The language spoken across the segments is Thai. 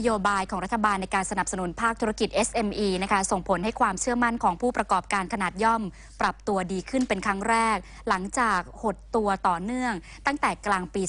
นโยบายของรัฐบาลในการสนับสนุนภาคธุรกิจ SME นะคะส่งผลให้ความเชื่อมั่นของผู้ประกอบการขนาดย่อม ปรับตัวดีขึ้นเป็นครั้งแรก หลังจากหดตัวต่อเนื่อง ตั้งแต่กลางปี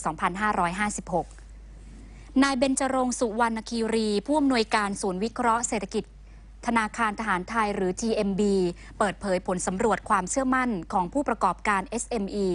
2556นายเบญจรงสุวรรณคีรี ผู้อำนวยการศูนย์วิเคราะห์เศรษฐกิจ ธนาคารทหารไทยหรือ TMB เปิดเผยผลสำรวจความเชื่อมั่นของผู้ประกอบการ SME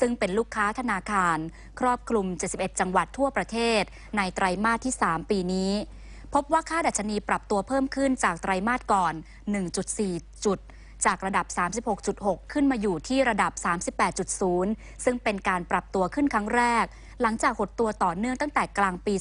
ซึ่งเป็นลูกค้าธนาคาร ครอบคลุม 71 จังหวัดทั่วประเทศ ในไตรมาสที่ 3 ปีนี้ พบว่าค่าดัชนีปรับตัวเพิ่มขึ้นจากไตรมาสก่อน 1.4 จุดจากระดับ 36.6 ขึ้นมาอยู่ที่ระดับ 38.0 ซึ่งเป็นการปรับตัวขึ้นครั้งแรก หลังจากหดตัวต่อเนื่องตั้งแต่กลางปี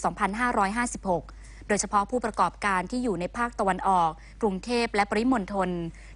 2556 โดยเฉพาะผู้ประกอบการที่อยู่ในภาคตะวันออก กรุงเทพและปริมณฑล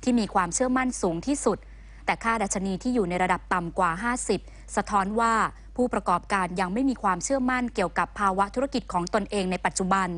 ที่มีความเชื่อมั่นสูงที่สุด แต่ค่าดัชนีที่อยู่ในระดับต่ำกว่า 50 สะท้อนว่าผู้ประกอบการยังไม่มีความเชื่อมั่นเกี่ยวกับภาวะธุรกิจของตนเองในปัจจุบัน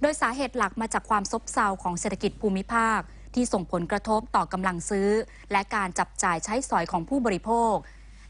โดยสาเหตุหลักมาจากความซบเซาของเศรษฐกิจภูมิภาคที่ส่งผลกระทบต่อกำลังซื้อ และการจับจ่ายใช้สอยของผู้บริโภค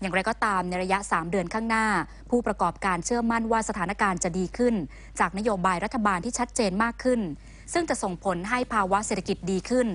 อย่างไรก็ตามในระยะ 3 เดือนข้างหน้า ผู้ประกอบการเชื่อมั่นว่าสถานการณ์จะดีขึ้น จากนโยบายรัฐบาลที่ชัดเจนมากขึ้น ซึ่งจะส่งผลให้ภาวะเศรษฐกิจดีขึ้น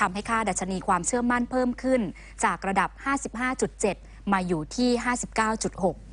ทำให้ค่าดัชนีความเชื่อมั่นเพิ่มขึ้น จากระดับ 55.7 มาอยู่ที่ 59.6